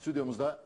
Stüdyomuzda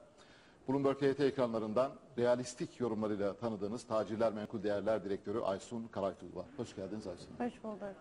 Bloomberg HT ekranlarından realistik yorumlarıyla tanıdığınız Tacirler Menkul Değerler Direktörü Aysun Karaytuğ var. Hoş geldiniz Aysun. Hoş bulduk.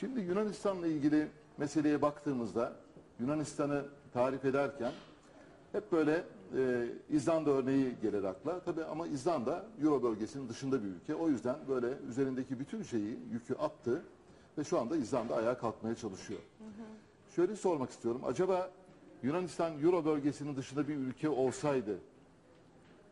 Şimdi Yunanistan'la ilgili meseleye baktığımızda Yunanistan'ı tarif ederken hep böyle e, İzlanda örneği gelir akla. Tabii ama İzlanda Euro bölgesinin dışında bir ülke. O yüzden böyle üzerindeki bütün şeyi, yükü attı ve şu anda İzlanda ayağa kalkmaya çalışıyor. Şöyle sormak istiyorum. Acaba Yunanistan Euro bölgesinin dışında bir ülke olsaydı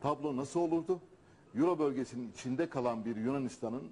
tablo nasıl olurdu? Euro bölgesinin içinde kalan bir Yunanistan'ın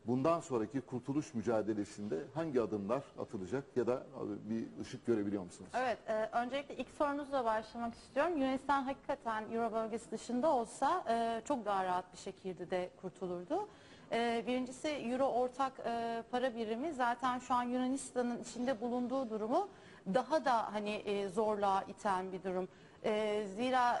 bundan sonraki kurtuluş mücadelesinde hangi adımlar atılacak ya da bir ışık görebiliyor musunuz? Evet, e, öncelikle ilk sorunuzla başlamak istiyorum. Yunanistan hakikaten Euro bölgesi dışında olsa e, çok daha rahat bir şekilde de kurtulurdu. E, birincisi Euro ortak e, para birimi zaten şu an Yunanistan'ın içinde bulunduğu durumu daha da hani e, zorluğa iten bir durum. E, zira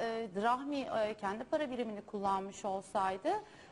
e, drahmi e, kendi para birimini kullanmış olsaydı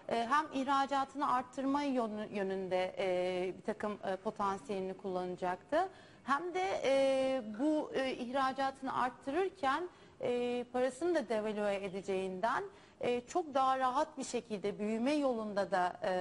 e, hem ihracatını arttırma yönü- yönünde e, bir takım e, potansiyelini kullanacaktı. Hem de e, bu e, ihracatını arttırırken e, parasını da devalüe edeceğinden e, çok daha rahat bir şekilde büyüme yolunda da e,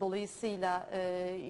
dolayısıyla e,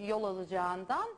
yol alacağından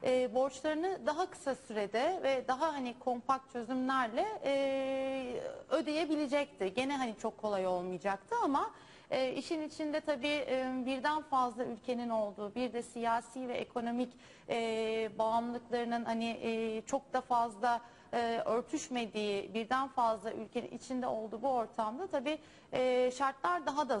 e, borçlarını daha kısa sürede ve daha hani kompakt çözümlerle e, ödeyebilecekti. Gene hani çok kolay olmayacaktı ama e, işin içinde tabii e, birden fazla ülkenin olduğu, bir de siyasi ve ekonomik e, bağımlılıklarının hani e, çok da fazla e, örtüşmediği birden fazla ülkenin içinde olduğu bu ortamda tabii e, şartlar daha da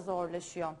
zorlaşıyor.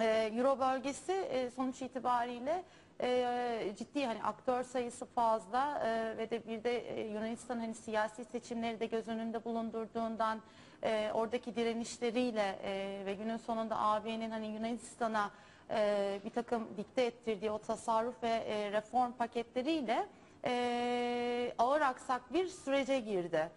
E, Euro bölgesi e, sonuç itibariyle e, ciddi hani aktör sayısı fazla e, ve de bir de e, Yunanistan hani siyasi seçimleri de göz önünde bulundurduğundan e, oradaki direnişleriyle e, ve günün sonunda AB'nin hani Yunanistan'a e, bir takım dikte ettirdiği o tasarruf ve e, reform paketleriyle e, ağır aksak bir sürece girdi.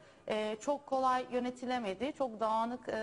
E, çok kolay yönetilemedi, çok dağınık e,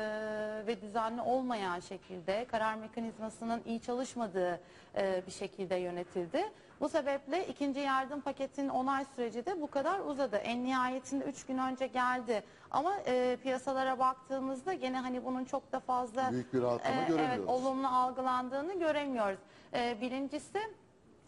ve düzenli olmayan şekilde karar mekanizmasının iyi çalışmadığı e, bir şekilde yönetildi. Bu sebeple ikinci yardım paketinin onay süreci de bu kadar uzadı. En nihayetinde 3 gün önce geldi. Ama e, piyasalara baktığımızda gene hani bunun çok da fazla Büyük bir rahatlama evet, göremiyoruz. olumlu algılandığını göremiyoruz. E, birincisi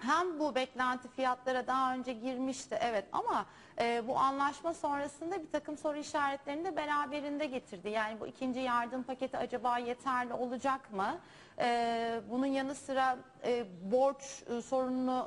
hem bu beklenti fiyatlara daha önce girmişti evet ama e, bu anlaşma sonrasında bir takım soru işaretlerini de beraberinde getirdi. Yani bu ikinci yardım paketi acaba yeterli olacak mı? E, bunun yanı sıra e, borç e, sorununu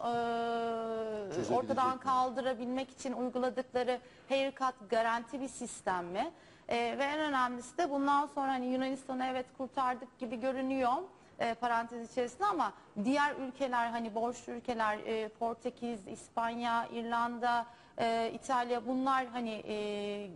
e, ortadan kaldırabilmek için uyguladıkları haircut garanti bir sistem mi? E, ve en önemlisi de bundan sonra hani Yunanistan'ı evet kurtardık gibi görünüyor e, parantez içerisinde ama diğer ülkeler hani borçlu ülkeler e, Portekiz, İspanya, İrlanda, e, İtalya bunlar hani e,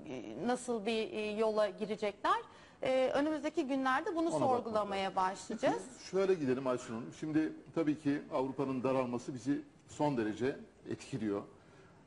nasıl bir e, yola girecekler? E, önümüzdeki günlerde bunu Ona sorgulamaya başlayacağız. Şöyle gidelim Aysun Hanım. Şimdi tabii ki Avrupa'nın daralması bizi son derece etkiliyor.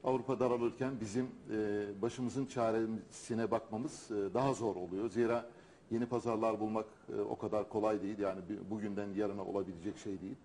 Avrupa daralırken bizim e, başımızın çaresine bakmamız e, daha zor oluyor. Zira yeni pazarlar bulmak e, o kadar kolay değil. Yani bugünden yarına olabilecek şey değil.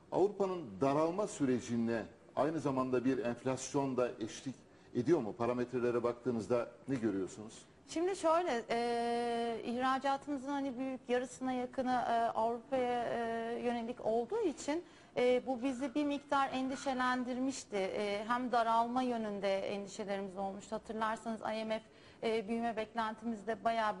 Avrupa'nın daralma sürecine aynı zamanda bir enflasyon da eşlik ediyor mu? Parametrelere baktığınızda ne görüyorsunuz? Şimdi şöyle, e, ihracatımızın hani büyük yarısına yakını e, Avrupa'ya e, yönelik olduğu için e, bu bizi bir miktar endişelendirmişti. E, hem daralma yönünde endişelerimiz olmuştu. Hatırlarsanız IMF e, büyüme beklentimizde baya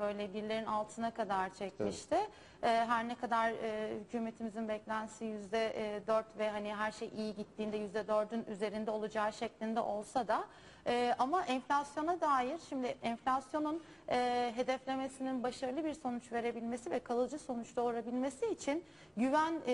böyle birlerin altına kadar çekmişti. E, her ne kadar e, hükümetimizin beklentisi yüzde e, dört ve hani her şey iyi gittiğinde yüzde dördün üzerinde olacağı şeklinde olsa da e, ama enflasyona dair şimdi enflasyonun e, hedeflemesinin başarılı bir sonuç verebilmesi ve kalıcı sonuç doğurabilmesi için güven e,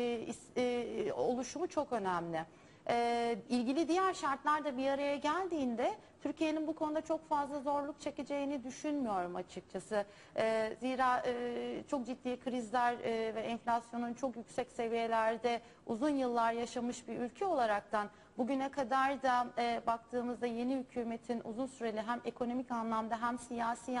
is- e, oluşumu çok önemli. E, ilgili diğer şartlar da bir araya geldiğinde Türkiye'nin bu konuda çok fazla zorluk çekeceğini düşünmüyorum açıkçası. E, zira e, çok ciddi krizler e, ve enflasyonun çok yüksek seviyelerde uzun yıllar yaşamış bir ülke olaraktan bugüne kadar da e, baktığımızda yeni hükümetin uzun süreli hem ekonomik anlamda hem siyasi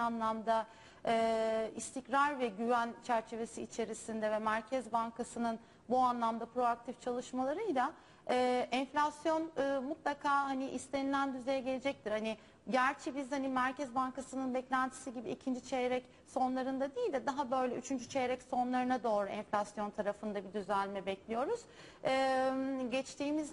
anlamda e, istikrar ve güven çerçevesi içerisinde ve Merkez Bankası'nın bu anlamda proaktif çalışmalarıyla e, enflasyon e, mutlaka hani istenilen düzeye gelecektir. Hani Gerçi biz hani Merkez Bankası'nın beklentisi gibi ikinci çeyrek sonlarında değil de daha böyle üçüncü çeyrek sonlarına doğru enflasyon tarafında bir düzelme bekliyoruz. Ee, geçtiğimiz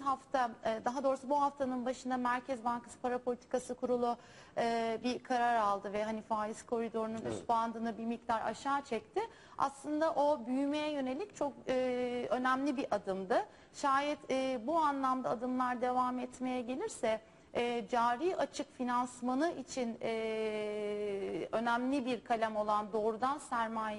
hafta daha doğrusu bu haftanın başında Merkez Bankası Para Politikası Kurulu e, bir karar aldı ve hani faiz koridorunun üst bandını bir miktar aşağı çekti. Aslında o büyümeye yönelik çok e, önemli bir adımdı. Şayet e, bu anlamda adımlar devam etmeye gelirse e, cari açık finansmanı için e, önemli bir kalem olan doğrudan sermaye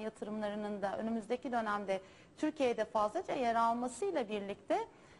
yatırımlarının da önümüzdeki dönemde Türkiye'de fazlaca yer almasıyla birlikte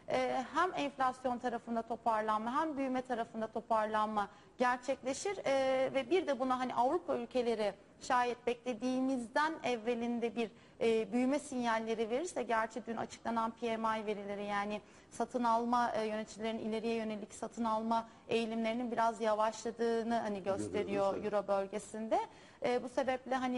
e, hem enflasyon tarafında toparlanma hem büyüme tarafında toparlanma gerçekleşir. E, ve bir de buna hani Avrupa ülkeleri şayet beklediğimizden evvelinde bir e, büyüme sinyalleri verirse gerçi dün açıklanan PMI verileri yani satın alma e, yöneticilerin ileriye yönelik satın alma eğilimlerinin biraz yavaşladığını hani gösteriyor. Euro bölgesinde. E, bu sebeple hani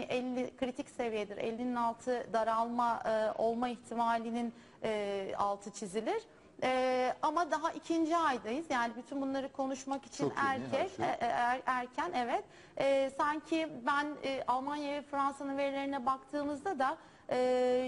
50 kritik seviyedir. 50'nin altı daralma e, olma ihtimalinin e, altı çizilir. E, ama daha ikinci aydayız. Yani bütün bunları konuşmak için Çok yeni her erkek şey. e, er- erken evet. E, sanki ben e, Almanya ve Fransa'nın verilerine baktığımızda da e,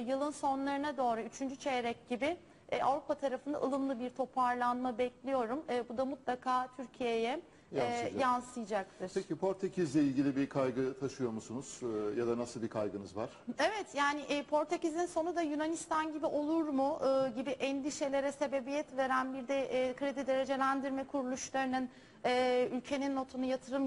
yılın sonlarına doğru üçüncü çeyrek gibi e, Avrupa tarafında ılımlı bir toparlanma bekliyorum. E, bu da mutlaka Türkiye'ye e, Yansıyacak. yansıyacaktır. Peki Portekiz'le ilgili bir kaygı taşıyor musunuz? Ee, ya da nasıl bir kaygınız var? Evet yani e, Portekiz'in sonu da Yunanistan gibi olur mu e, gibi endişelere sebebiyet veren bir de e, kredi derecelendirme kuruluşlarının e, ülkenin notunu yatırım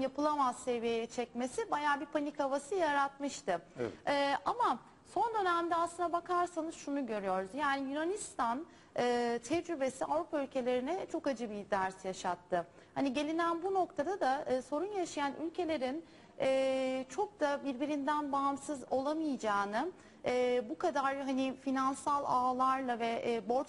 yapılamaz seviyeye çekmesi bayağı bir panik havası yaratmıştı. Evet. E, ama son dönemde aslına bakarsanız şunu görüyoruz. Yani Yunanistan e, tecrübesi Avrupa ülkelerine çok acı bir ders yaşattı. Hani gelinen bu noktada da e, sorun yaşayan ülkelerin e, çok da birbirinden bağımsız olamayacağını, e, bu kadar hani finansal ağlarla ve e, borç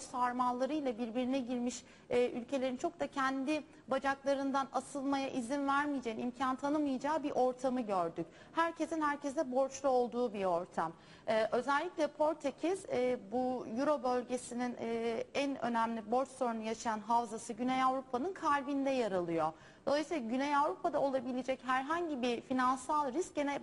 sarmallarıyla birbirine girmiş e, ülkelerin çok da kendi bacaklarından asılmaya izin vermeyeceğini, imkan tanımayacağı bir ortamı gördük. Herkesin herkese borçlu olduğu bir ortam. E, özellikle Portekiz e, bu Euro bölgesinin e, en önemli borç sorunu yaşayan havzası Güney Avrupa'nın kalbinde yer alıyor. Dolayısıyla Güney Avrupa'da olabilecek herhangi bir finansal risk gene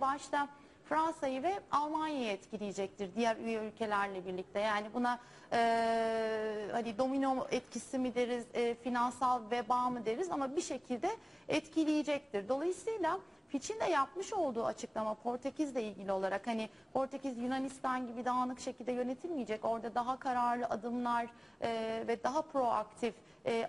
başta Fransa'yı ve Almanya'yı etkileyecektir diğer üye ülkelerle birlikte. Yani buna e, hani domino etkisi mi deriz, e, finansal veba mı deriz ama bir şekilde etkileyecektir. Dolayısıyla Fitch'in de yapmış olduğu açıklama Portekiz'le ilgili olarak hani Portekiz Yunanistan gibi dağınık şekilde yönetilmeyecek. Orada daha kararlı adımlar e, ve daha proaktif e,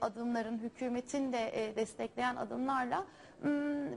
adımların hükümetin de e, destekleyen adımlarla hmm,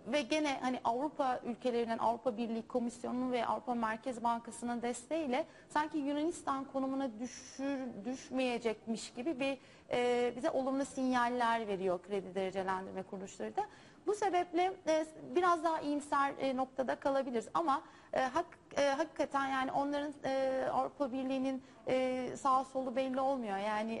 ve gene hani Avrupa ülkelerinin Avrupa Birliği Komisyonu ve Avrupa Merkez Bankası'nın desteğiyle sanki Yunanistan konumuna düşür, düşmeyecekmiş gibi bir e, bize olumlu sinyaller veriyor kredi derecelendirme kuruluşları da. Bu sebeple e, biraz daha iyimser e, noktada kalabiliriz ama e, hak, e, hakikaten yani onların e, Avrupa Birliği'nin e, sağ solu belli olmuyor. Yani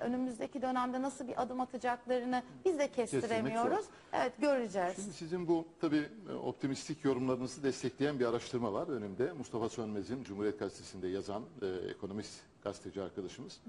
önümüzdeki dönemde nasıl bir adım atacaklarını biz de kestiremiyoruz. Evet göreceğiz. Şimdi sizin bu tabii e, optimistik yorumlarınızı destekleyen bir araştırma var önümde. Mustafa Sönmez'in Cumhuriyet Gazetesi'nde yazan e, ekonomist gazeteci arkadaşımız.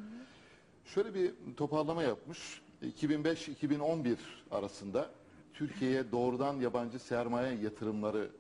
Şöyle bir toparlama yapmış. 2005-2011 arasında Türkiye'ye doğrudan yabancı sermaye yatırımları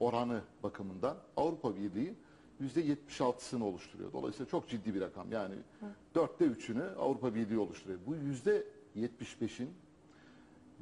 oranı bakımından Avrupa Birliği %76'sını oluşturuyor. Dolayısıyla çok ciddi bir rakam. Yani dörtte üçünü Avrupa Birliği oluşturuyor. Bu %75'in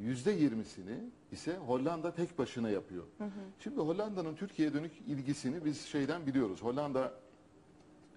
%20'sini ise Hollanda tek başına yapıyor. Şimdi Hollanda'nın Türkiye'ye dönük ilgisini biz şeyden biliyoruz. Hollanda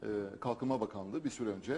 e, Kalkınma Bakanlığı bir süre önce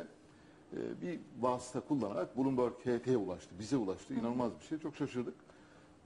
e, bir vasıta kullanarak Bloomberg HT'ye ulaştı. Bize ulaştı. İnanılmaz bir şey. Çok şaşırdık.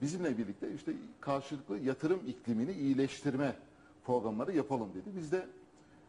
Bizimle birlikte işte karşılıklı yatırım iklimini iyileştirme programları yapalım dedi. Biz de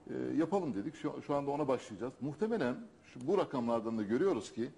e, yapalım dedik. Şu, şu anda ona başlayacağız. Muhtemelen şu, bu rakamlardan da görüyoruz ki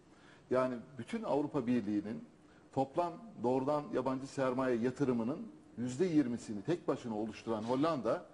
yani bütün Avrupa Birliği'nin toplam doğrudan yabancı sermaye yatırımının yüzde yirmisini tek başına oluşturan Hollanda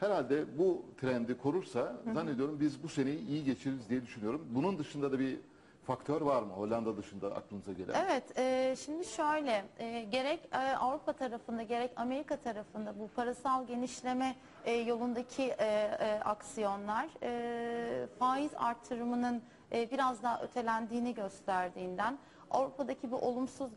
herhalde bu trendi korursa zannediyorum biz bu seneyi iyi geçiririz diye düşünüyorum. Bunun dışında da bir faktör var mı Hollanda dışında aklınıza gelen? Evet, e, şimdi şöyle, e, gerek e, Avrupa tarafında gerek Amerika tarafında bu parasal genişleme e, yolundaki e, e, aksiyonlar e, faiz artırımının e, biraz daha ötelendiğini gösterdiğinden Avrupa'daki bu olumsuz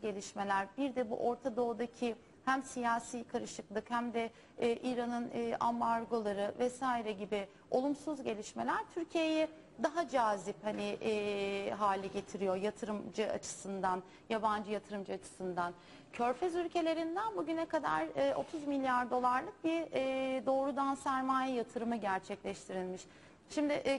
gelişmeler, bir de bu Orta Doğu'daki hem siyasi karışıklık hem de e, İran'ın e, ambargoları vesaire gibi olumsuz gelişmeler Türkiye'yi daha cazip hani e, hale getiriyor yatırımcı açısından, yabancı yatırımcı açısından. Körfez ülkelerinden bugüne kadar e, 30 milyar dolarlık bir e, doğrudan sermaye yatırımı gerçekleştirilmiş. Şimdi e,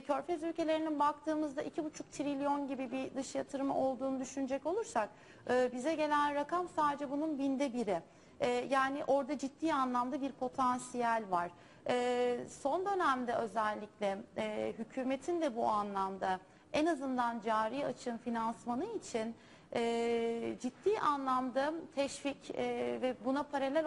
Körfez ülkelerinin baktığımızda 2,5 trilyon gibi bir dış yatırımı olduğunu düşünecek olursak e, bize gelen rakam sadece bunun binde biri. E, yani orada ciddi anlamda bir potansiyel var. E, son dönemde özellikle e, hükümetin de bu anlamda en azından cari açığın finansmanı için e, ciddi anlamda teşvik e, ve buna paralel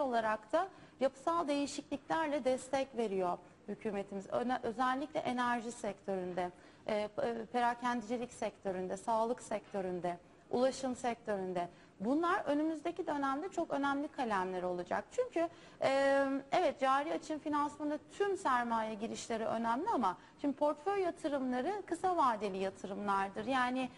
olarak da yapısal değişikliklerle destek veriyor hükümetimiz. Öne- özellikle enerji sektöründe, e, e, perakendicilik sektöründe, sağlık sektöründe, ulaşım sektöründe. Bunlar önümüzdeki dönemde çok önemli kalemler olacak. Çünkü e, evet cari açığın finansmanında tüm sermaye girişleri önemli ama şimdi portföy yatırımları kısa vadeli yatırımlardır. Yani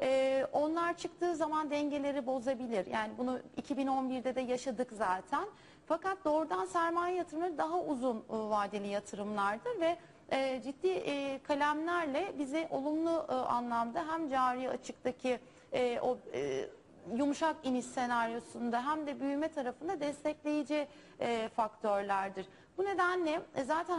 e, onlar çıktığı zaman dengeleri bozabilir. Yani bunu 2011'de de yaşadık zaten. Fakat doğrudan sermaye yatırımları daha uzun e, vadeli yatırımlardır ve e, ciddi e, kalemlerle bizi olumlu e, anlamda hem cari açıktaki e, o e, yumuşak iniş senaryosunda hem de büyüme tarafında destekleyici e, faktörlerdir. Bu nedenle e, zaten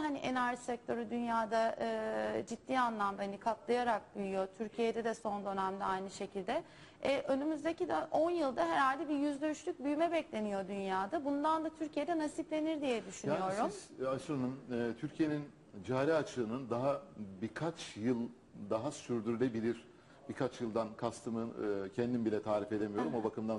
hani enerji sektörü dünyada e, ciddi anlamda hani katlayarak büyüyor. Türkiye'de de son dönemde aynı şekilde. E, önümüzdeki de 10 yılda herhalde bir %3'lük büyüme bekleniyor dünyada. Bundan da Türkiye'de nasiplenir diye düşünüyorum. Yani siz Ayşe Hanım, e, Türkiye'nin cari açığının daha birkaç yıl daha sürdürülebilir, birkaç yıldan kastımı e, kendim bile tarif edemiyorum. O bakımdan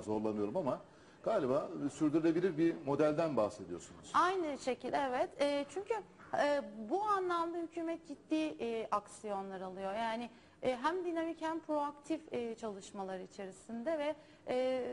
zorlanıyorum ama galiba sürdürülebilir bir modelden bahsediyorsunuz. Aynı şekilde evet. E, çünkü e, bu anlamda hükümet ciddi e, aksiyonlar alıyor. Yani e, hem dinamik hem proaktif e, çalışmalar içerisinde ve e,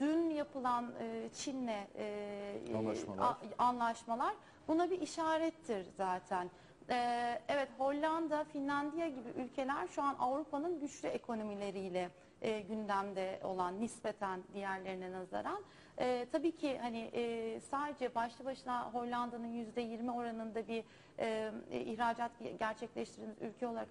dün yapılan e, Çin'le e, Anlaşmalar. a- anlaşmalar buna bir işarettir zaten. E, evet Hollanda, Finlandiya gibi ülkeler şu an Avrupa'nın güçlü ekonomileriyle e, gündemde olan nispeten diğerlerine nazaran. E, tabii ki hani e, sadece başlı başına Hollanda'nın yüzde yirmi oranında bir e, e, ihracat gerçekleştirdiğimiz ülke olarak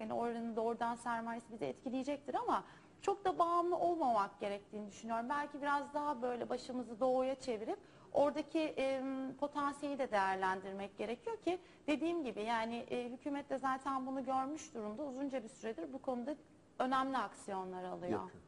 hani oranın doğrudan sermayesi bizi etkileyecektir ama çok da bağımlı olmamak gerektiğini düşünüyorum. Belki biraz daha böyle başımızı doğuya çevirip oradaki e, potansiyeli de değerlendirmek gerekiyor ki dediğim gibi yani e, hükümet de zaten bunu görmüş durumda uzunca bir süredir bu konuda önemli aksiyonlar alıyor. Yapıyor.